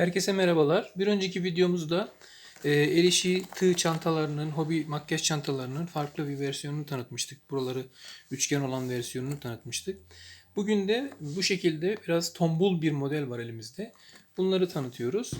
Herkese merhabalar. Bir önceki videomuzda e, el tığ çantalarının, hobi makyaj çantalarının farklı bir versiyonunu tanıtmıştık. Buraları üçgen olan versiyonunu tanıtmıştık. Bugün de bu şekilde biraz tombul bir model var elimizde. Bunları tanıtıyoruz.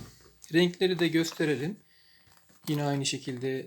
Renkleri de gösterelim. Yine aynı şekilde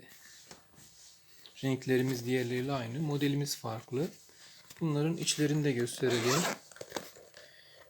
renklerimiz diğerleriyle aynı. Modelimiz farklı. Bunların içlerini de gösterelim.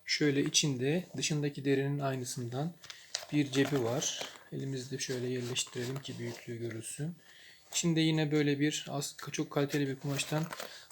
Şöyle içinde dışındaki derinin aynısından bir cebi var. Elimizde şöyle yerleştirelim ki büyüklüğü görülsün. İçinde yine böyle bir çok kaliteli bir kumaştan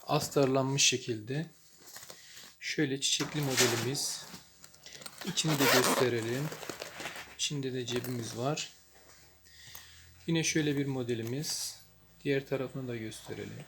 astarlanmış şekilde. Şöyle çiçekli modelimiz. İçini de gösterelim. İçinde de cebimiz var. Yine şöyle bir modelimiz. Diğer tarafını da gösterelim.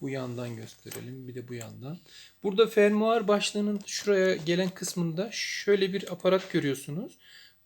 Bu yandan gösterelim. Bir de bu yandan. Burada fermuar başlığının şuraya gelen kısmında şöyle bir aparat görüyorsunuz.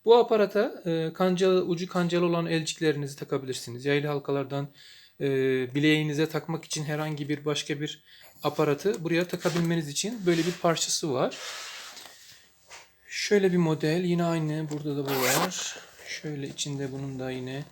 Bu aparata e, kancalı, ucu kancalı olan elciklerinizi takabilirsiniz. Yaylı halkalardan e, bileğinize takmak için herhangi bir başka bir aparatı buraya takabilmeniz için böyle bir parçası var. Şöyle bir model. Yine aynı. Burada da bu var. Şöyle içinde bunun da yine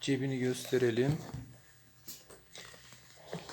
cebini gösterelim.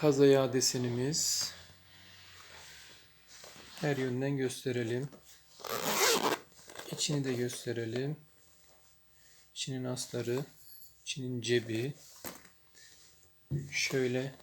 Kaz ayağı desenimiz. Her yönden gösterelim. İçini de gösterelim. İçinin astarı, içinin cebi. Şöyle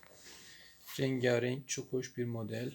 rengarenk çok hoş bir model.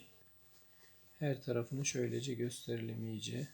Her tarafını şöylece gösterelim iyice.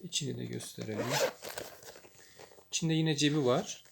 İçini de gösterelim. İçinde yine cebi var.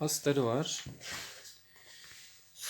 Astarı var.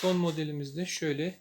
Son modelimizde şöyle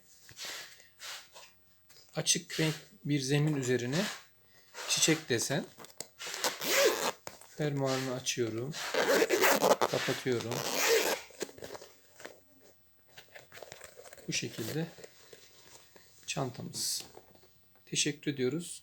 açık renk bir zemin üzerine çiçek desen. Fermuarını açıyorum. Kapatıyorum. Bu şekilde çantamız. Teşekkür ediyoruz.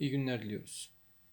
İyi günler diliyoruz.